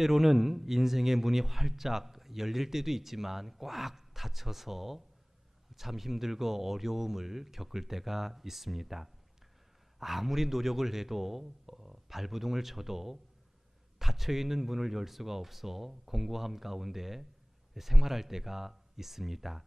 때로는 인생의 문이 활짝 열릴 때도 있지만 꽉 닫혀서 참 힘들고 어려움을 겪을 때가 있습니다. 아무리 노력을 해도 어, 발부둥을 쳐도 닫혀 있는 문을 열 수가 없어 공고함 가운데 생활할 때가 있습니다.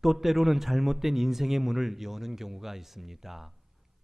또 때로는 잘못된 인생의 문을 여는 경우가 있습니다.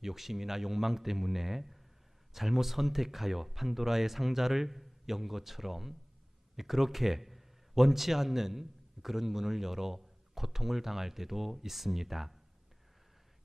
욕심이나 욕망 때문에 잘못 선택하여 판도라의 상자를 연 것처럼 그렇게 원치 않는 그런 문을 열어 고통을 당할 때도 있습니다.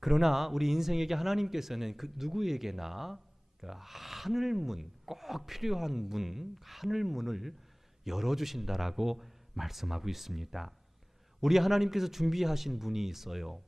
그러나 우리 인생에게 하나님께서는 그 누구에게나 그 하늘 문, 꼭 필요한 문, 하늘 문을 열어주신다라고 말씀하고 있습니다. 우리 하나님께서 준비하신 문이 있어요.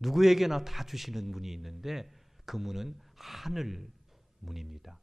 누구에게나 다 주시는 문이 있는데 그 문은 하늘 문입니다.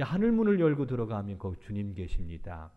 하늘 문을 열고 들어가면 거기 주님 계십니다.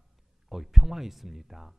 거기 평화 있습니다.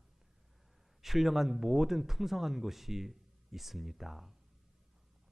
신령한 모든 풍성한 것이 있습니다.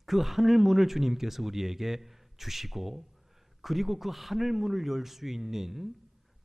그 하늘 문을 주님께서 우리에게 주시고 그리고 그 하늘 문을 열 수 있는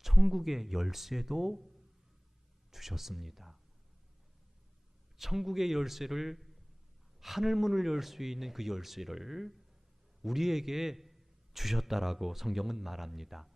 천국의 열쇠도 주셨습니다. 천국의 열쇠를 하늘 문을 열 수 있는 그 열쇠를 우리에게 주셨다라고 성경은 말합니다.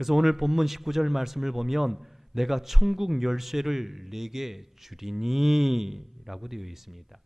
그래서 오늘 본문 19절 말씀을 보면 내가 천국 열쇠를 내게 주리니라고 되어 있습니다.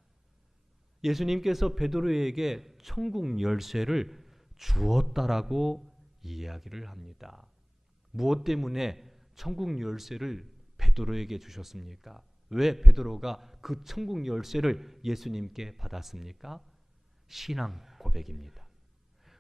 예수님께서 베드로에게 천국 열쇠를 주었다라고 이야기를 합니다. 무엇 때문에 천국 열쇠를 베드로에게 주셨습니까? 왜 베드로가 그 천국 열쇠를 예수님께 받았습니까? 신앙 고백입니다.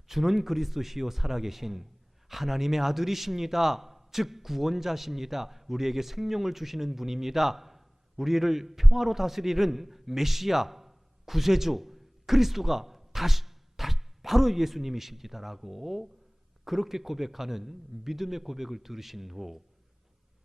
주는 그리스도시요 살아계신 하나님의 아들이십니다. 즉 구원자십니다. 우리에게 생명을 주시는 분입니다. 우리를 평화로 다스리는 메시아 구세주 그리스도가 다시, 다시 바로 예수님이십니다라고 그렇게 고백하는 믿음의 고백을 들으신 후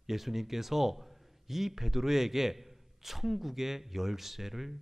예수님께서 이 베드로에게 천국의 열쇠를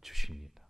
주십니다.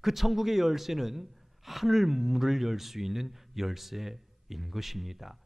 그 천국의 열쇠는 하늘 문을 열 수 있는 열쇠 인 것입니다.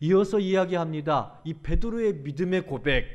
이어서 이야기합니다. 이 베드로의 믿음의 고백,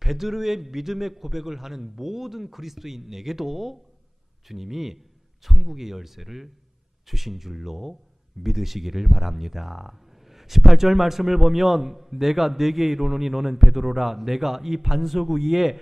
베드로의 믿음의 고백을 하는 모든 그리스도인에게도 주님이 천국의 열쇠를 주신 줄로 믿으시기를 바랍니다. 18절 말씀을 보면 내가 내게 이르노니 너는 베드로라 내가 이 반석 위에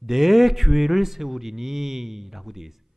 내 교회를 세우리니라고 되어 있어요.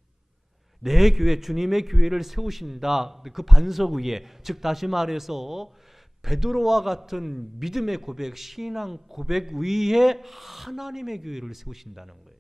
내 교회 주님의 교회를 세우신다. 그 반석 위에 즉 다시 말해서 베드로와 같은 믿음의 고백, 신앙 고백 위에 하나님의 교회를 세우신다는 거예요.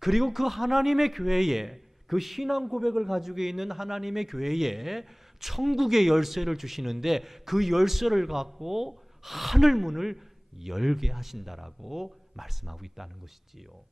그리고 그 하나님의 교회에 그 신앙 고백을 가지고 있는 하나님의 교회에 천국의 열쇠를 주시는데 그 열쇠를 갖고 하늘 문을 열게 하신다라고 말씀하고 있다는 것이지요.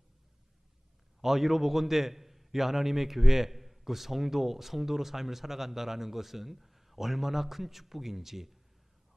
아, 이로 보건대 이 하나님의 교회 그 성도 성도로 삶을 살아간다라는 것은 얼마나 큰 축복인지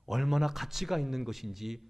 얼마나 가치가 있는 것인지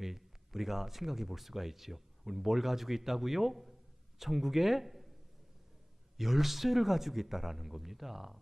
예, 우리가 생각해 볼 수가 있죠. 우리 뭘 가지고 있다고요? 천국의 열쇠를 가지고 있다라는 겁니다.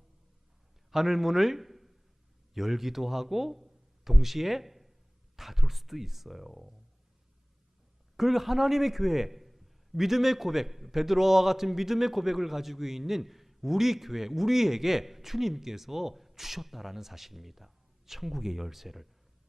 하늘 문을 열기도 하고 동시에 닫을 수도 있어요. 그리고 하나님의 교회 믿음의 고백, 베드로와 같은 믿음의 고백을 가지고 있는 우리 교회, 우리에게 주님께서 주셨다라는 사실입니다. 천국의 열쇠를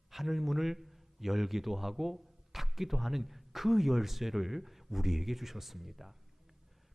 하늘 문을 열기도 하고 닫기도 하는 그 열쇠를 우리에게 주셨습니다.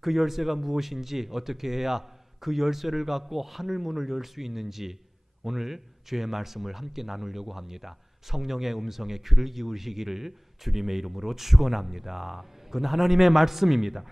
그 열쇠가 무엇인지 어떻게 해야 그 열쇠를 갖고 하늘 문을 열 수 있는지 오늘 주의 말씀을 함께 나누려고 합니다. 성령의 음성에 귀를 기울이시기를 주님의 이름으로 축원합니다. 그건 하나님의 말씀입니다.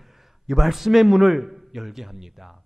이 말씀의 문을 열게 합니다.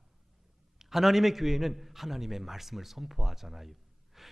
하나님의 교회는 하나님의 말씀을 선포하잖아요.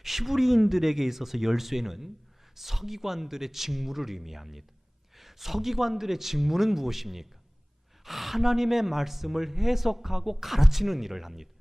히브리인들에게 있어서 열쇠는 서기관들의 직무를 의미합니다. 서기관들의 직무는 무엇입니까? 하나님의 말씀을 해석하고 가르치는 일을 합니다.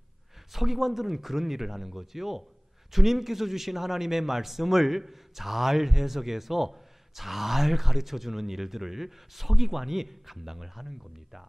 서기관들은 그런 일을 하는 거지요. 주님께서 주신 하나님의 말씀을 잘 해석해서 잘 가르쳐 주는 일들을 서기관이 감당을 하는 겁니다.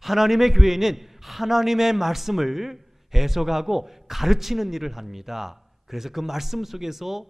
하나님의 교회는 하나님의 말씀을 해석하고 가르치는 일을 합니다. 그래서 그 말씀 속에서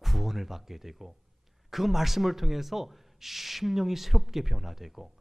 구원을 받게 되고 그 말씀을 통해서 심령이 새롭게 변화되고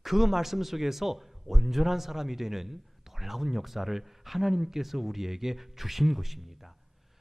그 말씀 속에서 온전한 사람이 되는 놀라운 역사를 하나님께서 우리에게 주신 것입니다.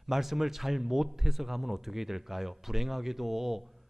말씀을 잘 못 해석하면 어떻게 될까요? 불행하게도 어,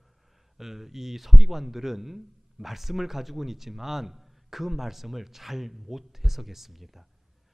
이 서기관들은 말씀을 가지고는 있지만 그 말씀을 잘못 해석했습니다.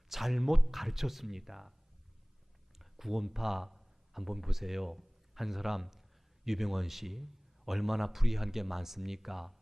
잘못 가르쳤습니다. 구원파 한번 보세요. 한 사람 유병원 씨 얼마나 불의한 게 많습니까?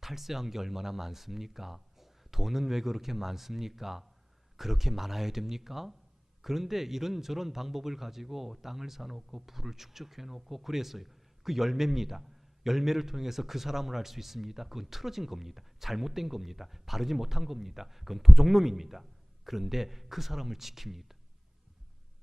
탈세한 게 얼마나 많습니까? 돈은 왜 그렇게 많습니까? 그렇게 많아야 됩니까? 그런데 이런 저런 방법을 가지고 땅을 사놓고 부를 축적해 놓고 그랬어요. 그 열매입니다. 열매를 통해서 그 사람을 알 수 있습니다. 그건 틀어진 겁니다. 잘못된 겁니다. 바르지 못한 겁니다. 그건 도적놈입니다. 그런데 그 사람을 지킵니다.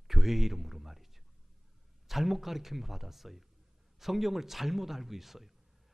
교회의 이름으로 말이죠. 잘못 가르침을 받았어요. 성경을 잘못 알고 있어요.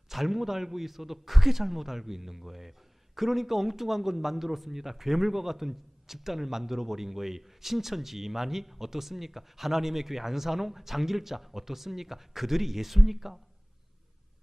잘못 알고 있어도 크게 잘못 알고 있는 거예요. 그러니까 엉뚱한 것 만들었습니다. 괴물과 같은 집단을 만들어 버린 거예요. 신천지 이만희 어떻습니까? 하나님의 교회 안산홍 장길자 어떻습니까? 그들이 예수입니까?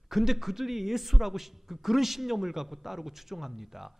근데 그들이 예수라고 그, 그런 신념을 갖고 따르고 추종합니다.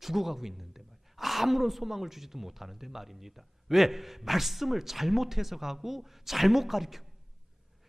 죽어가고 있는데 말. 아무런 소망을 주지도 못하는데 말입니다. 왜 말씀을 잘못 해석하고 잘못 가르쳐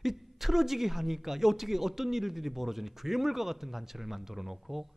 이 틀어지게 하니까 어떻게 어떤 일들이 벌어지니 괴물과 같은 단체를 만들어 놓고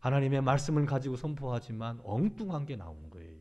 하나님의 말씀을 가지고 선포하지만 엉뚱한 게 나온 거예요.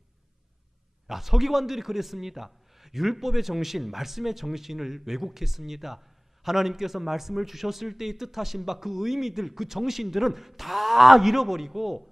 아, 서기관들이 그랬습니다. 율법의 정신, 말씀의 정신을 왜곡했습니다. 하나님께서 말씀을 주셨을 때의 뜻하신 바 그 의미들, 그 정신들은 다 잃어버리고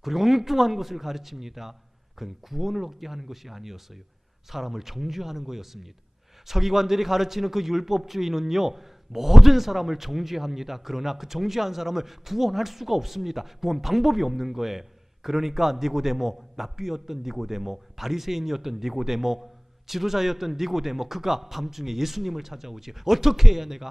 그리고 엉뚱한 것을 가르칩니다. 그건 구원을 얻게 하는 것이 아니었어요. 사람을 정죄하는 거였습니다. 서기관들이 가르치는 그 율법주의는요, 모든 사람을 정죄합니다. 그러나 그 정죄한 사람을 구원할 수가 없습니다. 구원 방법이 없는 거예요. 그러니까 니고데모, 납비였던 니고데모, 바리새인이었던 니고데모, 지도자였던 니고데모, 그가 밤중에 예수님을 찾아오지. 어떻게 해야 내가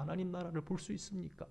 하나님 나라를 볼 수 있습니까?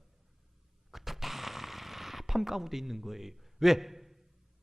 그 답답함 가운데 있는 거예요. 왜?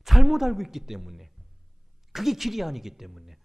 잘못 알고 있기 때문에. 그게 길이 아니기 때문에.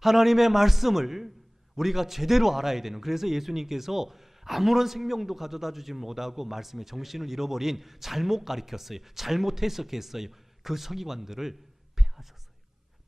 하나님의 말씀을 우리가 제대로 알아야 되는 그래서 예수님께서 아무런 생명도 가져다 주지 못하고 말씀의 정신을 잃어버린 잘못 가르쳤어요. 잘못 해석했어요. 그 서기관들을 패하셨어요.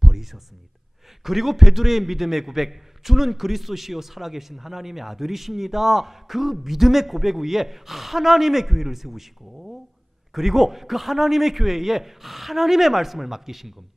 버리셨습니다. 그리고 베드로의 믿음의 고백 주는 그리스도시요 살아계신 하나님의 아들이십니다. 그 믿음의 고백 위에 하나님의 교회를 세우시고 그리고 그 하나님의 교회에 하나님의 말씀을 맡기신 겁니다.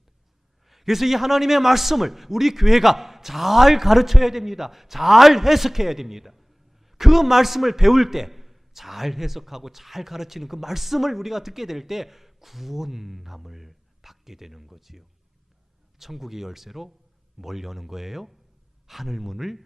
그래서 이 하나님의 말씀을 우리 교회가 잘 가르쳐야 됩니다. 잘 해석해야 됩니다. 그 말씀을 배울 때 잘 해석하고 잘 가르치는 그 말씀을 우리가 듣게 될 때 구원함을 받게 되는 거지요. 천국의 열쇠로 뭘 여는 거예요? 하늘 문을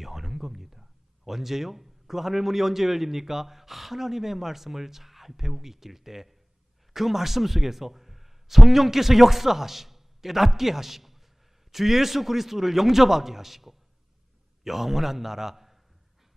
여는 겁니다. 언제요? 그 하늘 문이 언제 열립니까? 하나님의 말씀을 잘 배우고 있길 때그 말씀 속에서 성령께서 역사하시 깨닫게 하시고 주 예수 그리스도를 영접하게 하시고 영원한 나라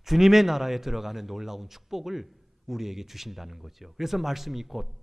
주님의 나라에 들어가는 놀라운 축복을 우리에게 주신다는 거죠. 그래서 말씀이 곧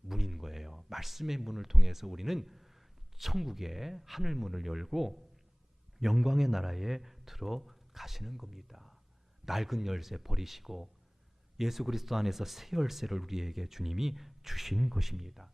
문인 거예요. 말씀의 문을 통해서 우리는 천국의 하늘 문을 열고 영광의 나라에 들어가시는 겁니다. 낡은 열쇠 버리시고 예수 그리스도 안에서 새 열쇠를 우리에게 주님이 주신 것입니다.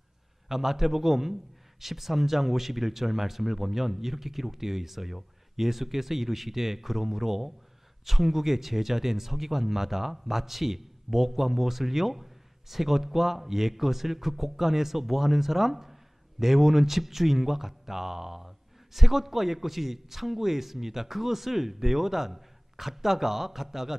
아, 마태복음 13장 51절 말씀을 보면 이렇게 기록되어 있어요. 예수께서 이르시되 그러므로 천국의 제자된 서기관마다 마치 무엇과 무엇을요? 새 것과 옛 것을 그 곳간에서 뭐 하는 사람? 내오는 집주인과 같다. 새 것과 옛 것이 창고에 있습니다. 그것을 내어다 갖다가 갖다가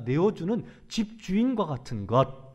내어주는 집주인과 같은 것.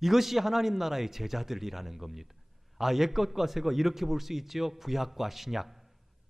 이것이 하나님 나라의 제자들이라는 겁니다. 아, 옛 것과 새 것 이렇게 볼 수 있죠. 구약과 신약.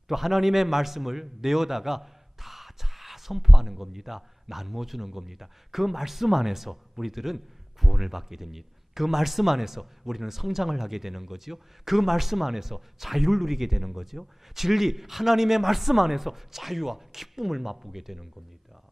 또 하나님의 말씀을 내어다가 다자 선포하는 겁니다. 나누어 주는 겁니다. 그 말씀 안에서 우리들은 구원을 받게 됩니다. 그 말씀 안에서 우리는 성장을 하게 되는 거지요. 그 말씀 안에서 자유를 누리게 되는 거지요. 진리 하나님의 말씀 안에서 자유와 기쁨을 맛보게 되는 겁니다.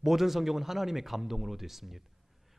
모든 성경은 하나님의 감동으로 됐습니다.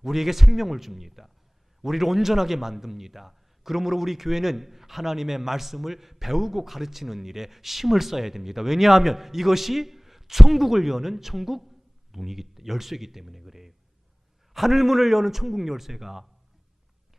우리에게 생명을 줍니다. 우리를 온전하게 만듭니다. 그러므로 우리 교회는 하나님의 말씀을 배우고 가르치는 일에 힘을 써야 됩니다. 왜냐하면 이것이 천국을 여는 천국 문이기 열쇠이기 때문에 그래요. 하늘 문을 여는 천국 열쇠가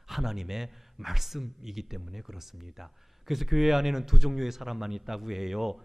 하나님의 말씀이기 때문에 그렇습니다. 그래서 교회 안에는 두 종류의 사람만 있다고 해요.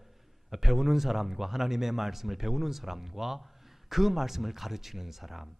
배우는 사람과 하나님의 말씀을 배우는 사람과 그 말씀을 가르치는 사람.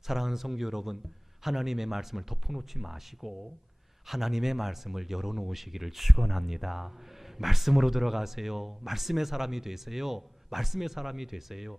사랑하는 성도 여러분, 하나님의 말씀을 덮어놓지 마시고 하나님의 말씀을 열어놓으시기를 축원합니다. 말씀으로 들어가세요. 말씀의 사람이 되세요. 말씀의 사람이 되세요.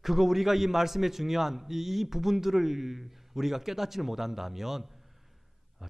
그거 우리가 이 말씀의 중요한 이, 이 부분들을 우리가 깨닫지를 못한다면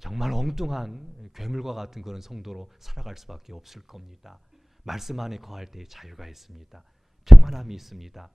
정말 엉뚱한 괴물과 같은 그런 성도로 살아갈 수밖에 없을 겁니다. 말씀 안에 거할 때 자유가 있습니다. 평안함이 있습니다.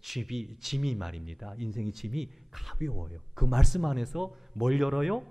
짐이, 짐이 말입니다. 인생의 짐이 가벼워요. 그 말씀 안에서 뭘 열어요?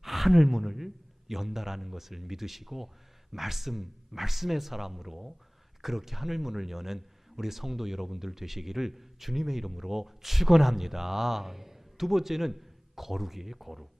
하늘 문을 연다라는 것을 믿으시고 말씀 말씀의 사람으로 그렇게 하늘 문을 여는 우리 성도 여러분들 되시기를 주님의 이름으로 축원합니다. 두 번째는 거룩이에요, 거룩.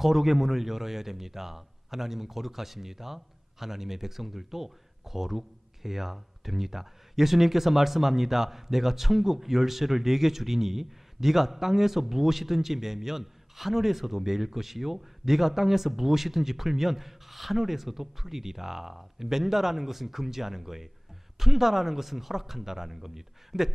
거룩의 문을 열어야 됩니다. 하나님은 거룩하십니다. 하나님의 백성들도 거룩해야 됩니다. 예수님께서 말씀합니다. 내가 천국 열쇠를 네게 주리니 네가 땅에서 무엇이든지 매면 하늘에서도 매일 것이요 네가 땅에서 무엇이든지 풀면 하늘에서도 풀리리라. 맨다라는 것은 금지하는 거예요. 푼다라는 것은 허락한다라는 겁니다. 근데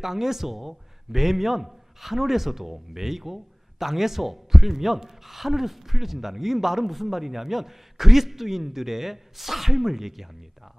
땅에서 매면 하늘에서도 매이고 땅에서 풀면 하늘에서 풀려진다는 이 말은 무슨 말이냐면 그리스도인들의 삶을 얘기합니다.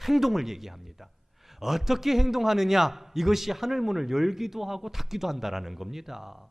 행동을 얘기합니다. 어떻게 행동하느냐 이것이 하늘 문을 열기도 하고 닫기도 한다라는 겁니다.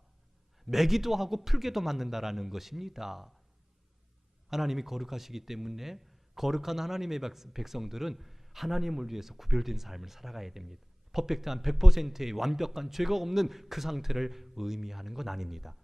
매기도 하고 풀게도 만든다라는 것입니다. 하나님이 거룩하시기 때문에 거룩한 하나님의 백성들은 하나님을 위해서 구별된 삶을 살아가야 됩니다. 퍼펙트한 100%의 완벽한 죄가 없는 그 상태를 의미하는 건 아닙니다.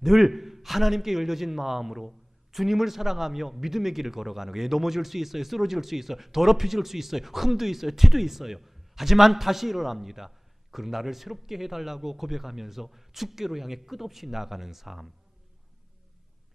늘 하나님께 열려진 마음으로 주님을 사랑하며 믿음의 길을 걸어가는 거예요. 넘어질 수 있어요. 쓰러질 수 있어요. 더럽혀질 수 있어요. 흠도 있어요. 티도 있어요. 하지만 다시 일어납니다. 그럼 나를 새롭게 해달라고 고백하면서 죽기로 향해 끝없이 나가는 삶.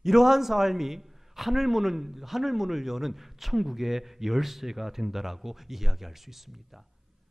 이러한 삶이 하늘문을 하늘문을 여는 천국의 열쇠가 된다라고 이야기할 수 있습니다.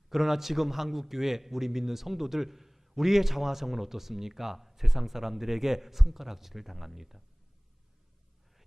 그러나 지금 한국 교회 우리 믿는 성도들 우리의 자화성은 어떻습니까? 세상 사람들에게 손가락질을 당합니다.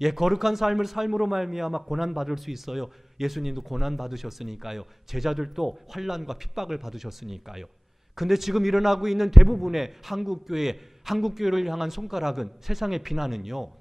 예, 거룩한 삶을 삶으로 말미암아 고난 받을 수 있어요. 예수님도 고난 받으셨으니까요. 제자들도 환란과 핍박을 받으셨으니까요. 근데 지금 일어나고 있는 대부분의 한국 교회, 한국 교회를 향한 손가락은 세상의 비난은요.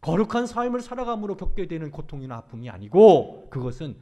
거룩한 삶을 살아감으로 겪게 되는 고통이나 아픔이 아니고 그것은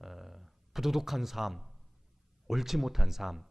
어, 부도덕한 삶, 옳지 못한 삶,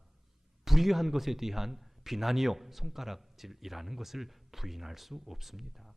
불의한 것에 대한 비난이요 손가락질이라는 것을 부인할 수 없습니다.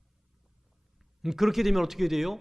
음, 그렇게 되면 어떻게 돼요?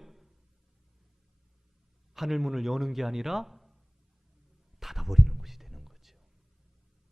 하늘 문을 여는 게 아니라 닫아버리는 것이 되는 거죠.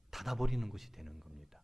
닫아버리는 것이 되는 겁니다.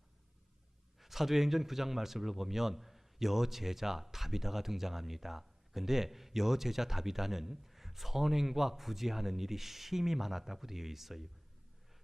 사도행전 9장 말씀을 보면 여제자 다비다가 등장합니다. 근데 여제자 다비다는 선행과 구제하는 일이 심히 많았다고 되어 있어요.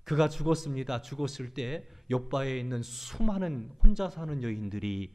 그가 죽었습니다. 죽었을 때 옆바에 있는 수많은 혼자 사는 여인들이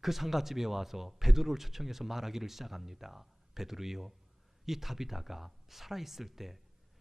그 상가집에 와서 베드로를 초청해서 말하기를 시작합니다. 베드로요, 이 다비다가 살아 있을 때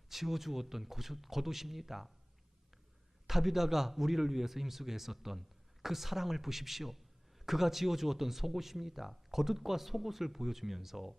지어주었던 겉옷입니다. 다비다가 우리를 위해서 힘쓰게 했었던 그 사랑을 보십시오. 그가 지어주었던 속옷입니다. 겉옷과 속옷을 보여주면서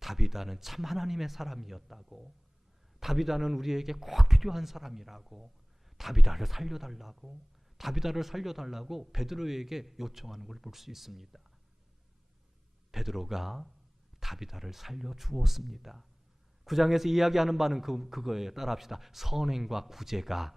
다비다는 참 하나님의 사람이었다고 다비다는 우리에게 꼭 필요한 사람이라고 다비다를 살려달라고 다비다를 살려달라고 베드로에게 요청하는 걸 볼 수 있습니다. 베드로가 다비다를 살려 주었습니다. 구장에서 이야기하는 바는 그, 그거예요. 따라합시다. 선행과 구제가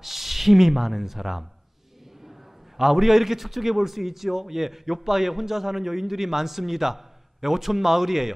심이 많은 사람. 아, 우리가 이렇게 축축해 볼 수 있죠. 예, 요바에 혼자 사는 여인들이 많습니다. 오촌 마을이에요.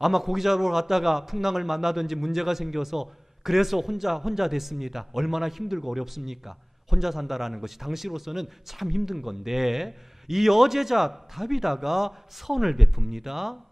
아마 고기 잡으러 갔다가 풍랑을 만나든지 문제가 생겨서 그래서 혼자 혼자 됐습니다. 얼마나 힘들고 어렵습니까? 혼자 산다라는 것이 당시로서는 참 힘든 건데 이 여제자 다비다가 선을 베풉니다.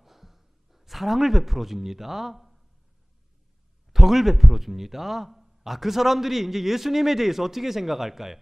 사랑을 베풀어 줍니다. 덕을 베풀어 줍니다. 아, 그 사람들이 이제 예수님에 대해서 어떻게 생각할까요?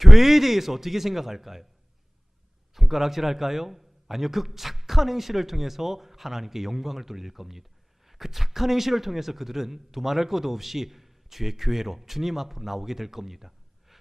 교회에 대해서 어떻게 생각할까요? 손가락질 할까요? 아니요. 그 착한 행실을 통해서 하나님께 영광을 돌릴 겁니다. 그 착한 행실을 통해서 그들은 두말할 것도 없이 주의 교회로 주님 앞으로 나오게 될 겁니다.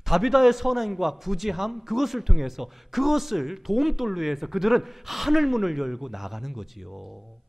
다비다의 선행과 구지함 그것을 통해서 그것을 도움돌로 해서 그들은 하늘 문을 열고 나가는 거지요.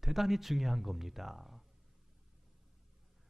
대단히 중요한 겁니다.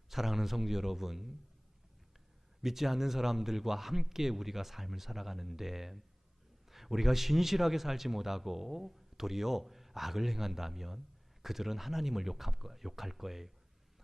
사랑하는 성도 여러분, 믿지 않는 사람들과 함께 우리가 삶을 살아가는데 우리가 신실하게 살지 못하고 도리어 악을 행한다면 그들은 하나님을 욕할 거예요.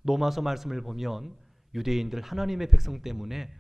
로마서 말씀을 보면 유대인들 하나님의 백성 때문에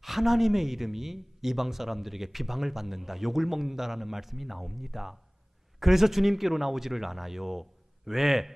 하나님의 이름이 이방 사람들에게 비방을 받는다, 욕을 먹는다라는 말씀이 나옵니다. 그래서 주님께로 나오지를 않아요. 왜?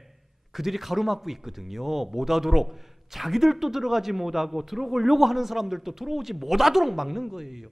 그들이 가로막고 있거든요. 못하도록 자기들도 들어가지 못하고 들어오려고 하는 사람들도 들어오지 못하도록 막는 거예요.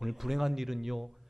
오늘 불행한 일은요.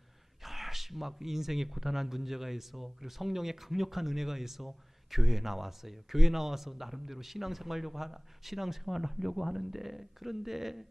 열심히 막 인생에 고단한 문제가 있어. 그리고 성령의 강력한 은혜가 있어. 교회에 나왔어요. 교회 나와서 나름대로 신앙생활하려고 하나, 신앙생활을 하려고 하는데 그런데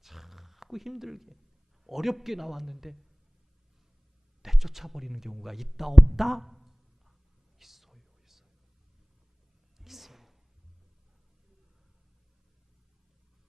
자꾸 힘들게 어렵게 나왔는데 내쫓아 버리는 경우가 있다 없다? 있어요. 있어요. 있어요.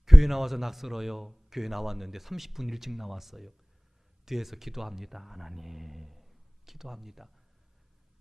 교회 나와서 낙설어요. 교회 나왔는데 30분 일찍 나왔어요. 뒤에서 기도합니다. 하나님. 기도합니다.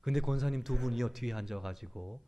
근데 권사님 두 분이요 뒤에 앉아가지고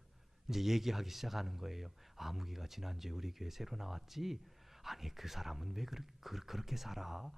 이제 얘기하기 시작하는 거예요. 아무기가 지난주에 우리 교회 새로 나왔지. 아니 그 사람은 왜 그렇게, 그 렇게 살아?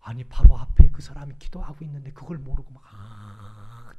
아니 바로 앞에 그 사람이 기도하고 있는데 그걸 모르고 막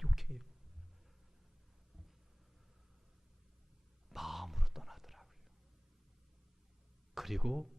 욕해요. 마음으로 떠나더라고요. 그리고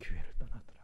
교회를 떠나더라고요.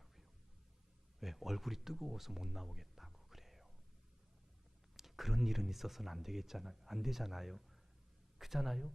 왜? 얼굴이 뜨거워서 못 나오겠다고 그래요. 그런 일은 있어서는 안 되겠잖아요. 안 되잖아요. 그잖아요.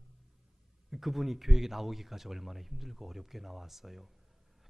그분이 교회에 나오기까지 얼마나 힘들고 어렵게 나왔어요.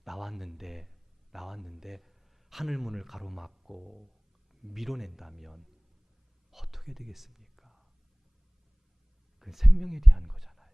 나왔는데 나왔는데 하늘 문을 가로막고 밀어낸다면 어떻게 되겠습니까? 그 생명에 대한 거잖아요.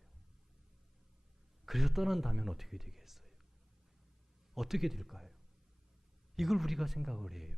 그래서 떠난다면 어떻게 되겠어요? 어떻게 될까요? 이걸 우리가 생각을 해요.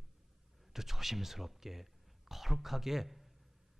또 조심스럽게 거룩하게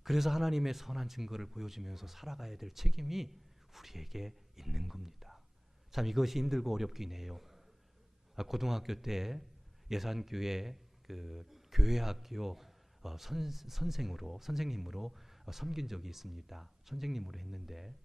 그래서 하나님의 선한 증거를 보여주면서 살아가야 될 책임이 우리에게 있는 겁니다. 참 이것이 힘들고 어렵긴 해요. 아, 고등학교 때 예산교회 그 교회학교 어, 선, 선생으로 선생님으로 어, 섬긴 적이 있습니다. 선생님으로 했는데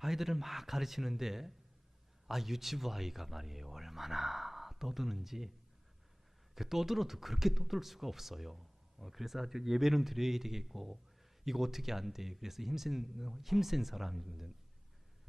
아이들을 막 가르치는데 아 유치부 아이가 말이에요 얼마나 떠드는지 그 떠들어도 그렇게 떠들 수가 없어요. 어, 그래서 예배는 드려야 되겠고 이거 어떻게 안 돼? 그래서 힘센 힘센 사람은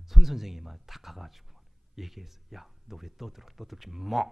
손 선생님만 다 가가지고 얘기했어. 야, 너 왜 떠들어? 떠들지 마.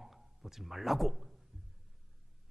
떠들지 말라고.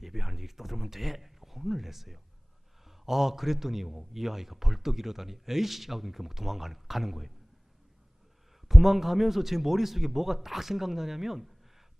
예배하는 얘기 떠들면 돼. 혼을 냈어요. 아, 그랬더니 이 아이가 벌떡 일어나니 에이씨 하고 막 도망가는 가는 거예요. 도망가면서 제 머릿속에 뭐가 딱 생각나냐면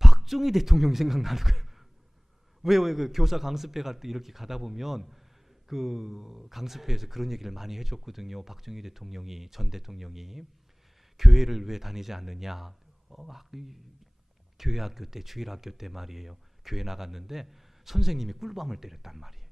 박정희 대통령이 생각나는 거예요. 왜, 왜, 그 교사 강습회 갈 때 이렇게 가다 보면 그 강습회에서 그런 얘기를 많이 해줬거든요. 박정희 대통령이, 전 대통령이. 교회를 왜 다니지 않느냐. 어, 교회 학교 때, 주일 학교 때 말이에요. 교회 나갔는데 선생님이 꿀밤을 때렸단 말이에요.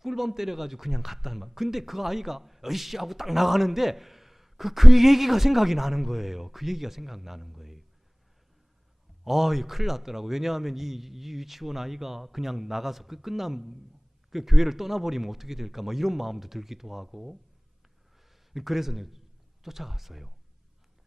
꿀밤 때려가지고 그냥 갔단 말. 근데 그 아이가 으씨 하고 딱 나가는데 그, 그 얘기가 생각이 나는 거예요. 그 얘기가 생각나는 거예요. 아, 이 큰일 났더라고. 왜냐하면 이, 이 유치원 아이가 그냥 나가서 그 끝남 그 교회를 떠나버리면 어떻게 될까? 뭐 이런 마음도 들기도 하고. 그래서 쫓아갔어요.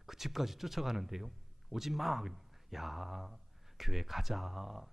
그 집까지 쫓아가는데요. 오지 마. 야, 교회 가자.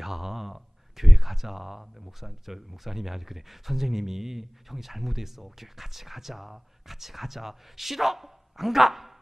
야, 교회 가자. 목사 저 목사님이 아주 그래. 선생님이 형이 잘못했어. 교회 같이 가자. 같이 가자. 싫어. 안 가.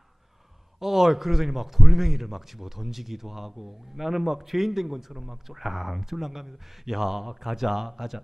어, 그러더니 막 돌멩이를 막 집어 던지기도 하고 나는 막 죄인 된 것처럼 막 쫄랑쫄랑 가면서 야, 가자. 가자.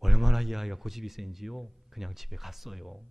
얼마나 이 아이가 고집이 센지요. 그냥 집에 갔어요.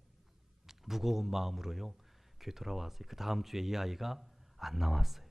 무거운 마음으로요. 교회 돌아왔어요. 그 다음 주에 이 아이가 안 나왔어요.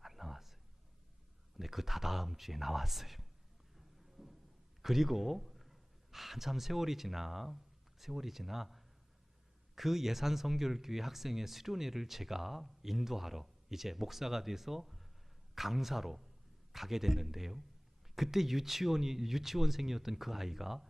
안 나왔어요. 근데 그 다다음 주에 나왔어요. 그리고 한참 세월이 지나 세월이 지나 그 예산 성결교회 학생의 수련회를 제가 인도하러 이제 목사가 돼서 강사로 가게 됐는데요. 그때 유치원이 유치원생이었던 그 아이가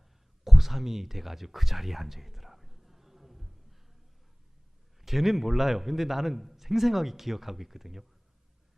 고3이 돼가지고 그 자리에 앉아 있더라고요. 걔는 몰라요. 근데 나는 생생하게 기억하고 있거든요.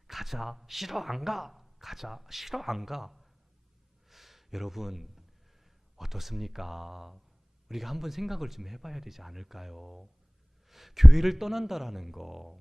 가자. 싫어 안 가. 가자. 싫어 안 가. 여러분 어떻습니까? 우리가 한번 생각을 좀 해봐야 되지 않을까요? 교회를 떠난다라는 거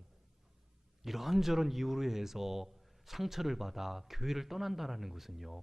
이런저런 이유로 해서 상처를 받아 교회를 떠난다라는 것은요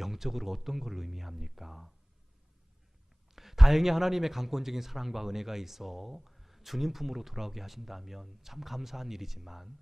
영적으로 어떤 걸 의미합니까? 다행히 하나님의 강권적인 사랑과 은혜가 있어 주님 품으로 돌아오게 하신다면 참 감사한 일이지만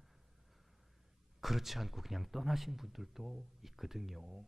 그렇지 않고 그냥 떠나신 분들도 있거든요.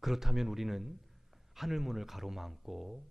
그렇다면 우리는 하늘문을 가로막고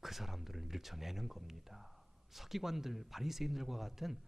그 사람들을 밀쳐내는 겁니다. 서기관들, 바리새인들과 같은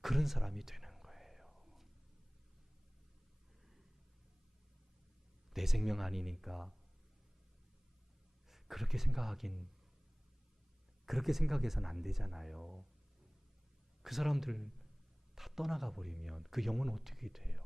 그런 사람이 되는 거예요. 내 생명 아니니까 그렇게 생각하긴 그렇게 생각해서는 안 되잖아요. 그 사람들 다 떠나가 버리면 그 영혼 어떻게 돼요?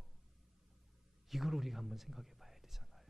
이걸 우리가 한번 생각해 봐야 되잖아요.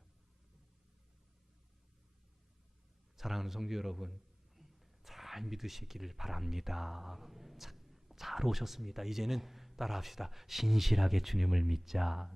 사랑하는 성도 여러분, 잘 믿으시기를 바랍니다. 자, 잘 오셨습니다. 이제는 따라합시다. 신실하게 주님을 믿자.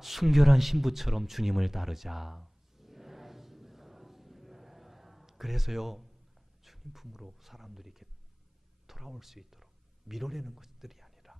순결한 신부처럼 주님을 따르자. 그래서요, 주님 품으로 사람들이 이렇게 돌아올 수 있도록 밀어내는 것들이 아니라.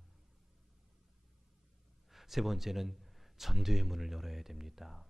세 번째는 전도의 문을 열어야 됩니다.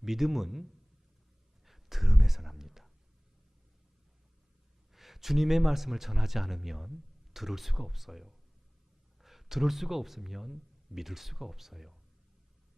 믿음은 들음에서 납니다. 주님의 말씀을 전하지 않으면 들을 수가 없어요. 들을 수가 없으면 믿을 수가 없어요.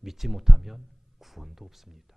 믿지 못하면 구원도 없습니다.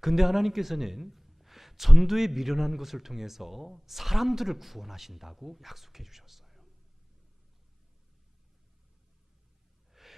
근데 하나님께서는 전도에 미련한 것을 통해서 사람들을 구원하신다고 약속해 주셨어요.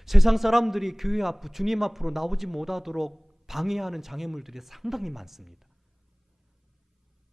세상 사람들이 교회 앞 주님 앞으로 나오지 못하도록 방해하는 장애물들이 상당히 많습니다.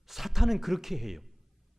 사탄은 그렇게 해요.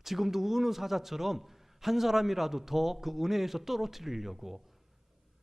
지금도 우는 사자처럼 한 사람이라도 더 그 은혜에서 떨어뜨리려고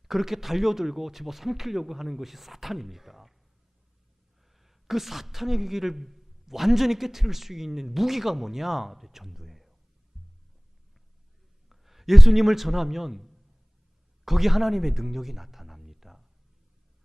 그렇게 달려들고 집어 삼키려고 하는 것이 사탄입니다. 그 사탄의 기기를 완전히 깨뜨릴 수 있는 무기가 뭐냐? 전도예요. 예수님을 전하면 거기 하나님의 능력이 나타납니다.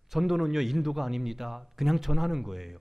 전도는요, 인도가 아닙니다. 그냥 전하는 거예요.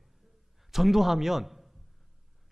전도하면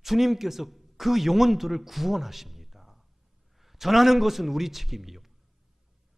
주님께서 그 영혼들을 구원하십니다. 전하는 것은 우리 책임이요.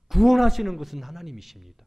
구원하시는 것은 하나님이십니다.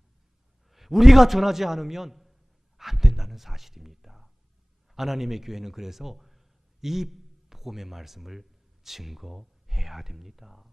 우리가 전하지 않으면 안 된다는 사실입니다. 하나님의 교회는 그래서 이 복음의 말씀을 증거해야 됩니다.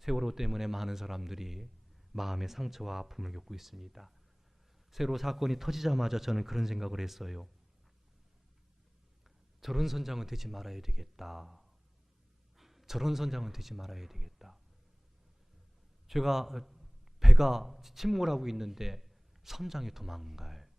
세월호 때문에 많은 사람들이 마음의 상처와 아픔을 겪고 있습니다. 세월호 사건이 터지자마자 저는 그런 생각을 했어요. 저런 선장은 되지 말아야 되겠다. 저런 선장은 되지 말아야 되겠다. 제가 배가 침몰 하고 있는데 선장이 도망갈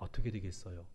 어떻게 되겠어요?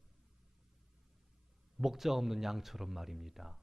목자 없는 양처럼 말입니다.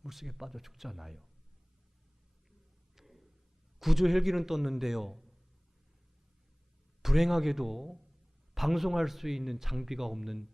물속에 빠져 죽잖아요. 구조 헬기는 떴는데요. 불행하게도 방송할 수 있는 장비가 없는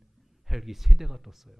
헬기 세 대가 떴어요.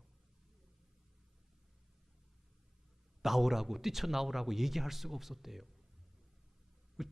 나오라고 뛰쳐 나오라고 얘기할 수가 없었대요.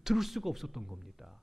들을 수가 없었던 겁니다.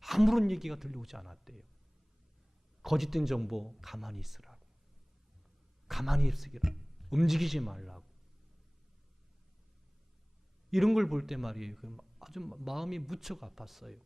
아무런 얘기가 들려오지 않았대요. 거짓된 정보 가만히 있으라고. 가만히 있으기라. 움직이지 말라고. 이런 걸 볼 때 말이에요. 그 아주 마음이 무척 아팠어요.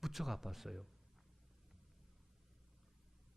무척 아팠어요.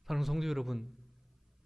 사랑하는 성도 여러분,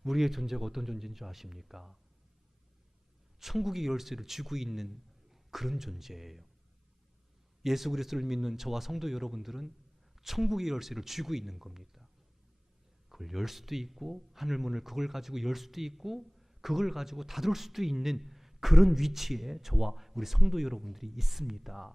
우리의 존재가 어떤 존재인 줄 아십니까? 천국의 열쇠를 쥐고 있는 그런 존재예요. 예수 그리스도를 믿는 저와 성도 여러분들은 천국의 열쇠를 쥐고 있는 겁니다. 그걸 열 수도 있고 하늘 문을 그걸 가지고 열 수도 있고 그걸 가지고 닫을 수도 있는 그런 위치에 저와 우리 성도 여러분들이 있습니다.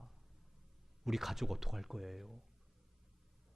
우리 가족 어떡할 거예요?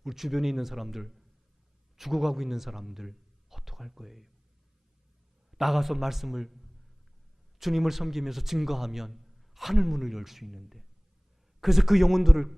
우리 주변에 있는 사람들 죽어가고 있는 사람들 어떡할 거예요? 나가서 말씀을 주님을 섬기면서 증거하면 하늘 문을 열 수 있는데 그래서 그 영혼들을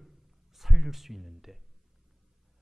살릴 수 있는데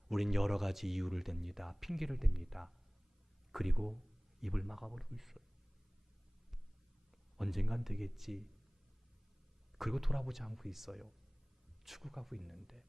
우린 여러 가지 이유를 댑니다. 핑계를 댑니다. 그리고 입을 막아버리고 있어요. 언젠간 되겠지. 그리고 돌아보지 않고 있어요. 죽어가고 있는데.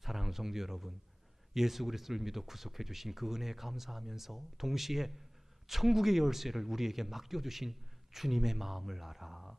사랑하는 성도 여러분, 예수 그리스도를 믿어 구속해 주신 그 은혜에 감사하면서 동시에 천국의 열쇠를 우리에게 맡겨 주신 주님의 마음을 알아.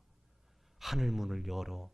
하늘 문을 열어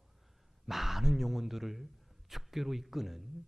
많은 영혼들을 주께로 이끄는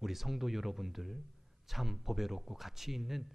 우리 성도 여러분들 참 보배롭고 가치 있는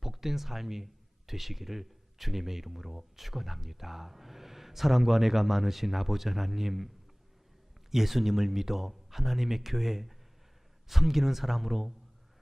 복된 삶이 되시기를 주님의 이름으로 축원합니다. 사랑과 은혜가 많으신 아버지 하나님, 예수님을 믿어 하나님의 교회 섬기는 사람으로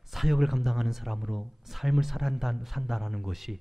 사역을 감당하는 사람으로 삶을 살한다, 산다라는 것이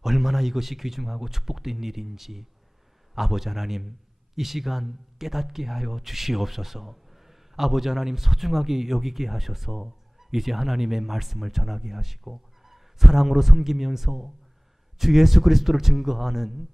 얼마나 이것이 귀중하고 축복된 일인지 아버지 하나님 이 시간 깨닫게 하여 주시옵소서. 아버지 하나님 소중하게 여기게 하셔서 이제 하나님의 말씀을 전하게 하시고 사랑으로 섬기면서 주 예수 그리스도를 증거하는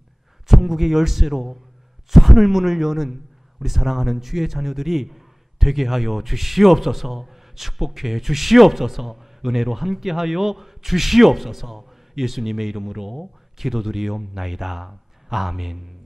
천국의 열쇠로 하늘 문을 여는 우리 사랑하는 주의 자녀들이 되게 하여 주시옵소서. 축복해 주시옵소서. 은혜로 함께하여 주시옵소서. 예수님의 이름으로 기도드리옵나이다. 아멘.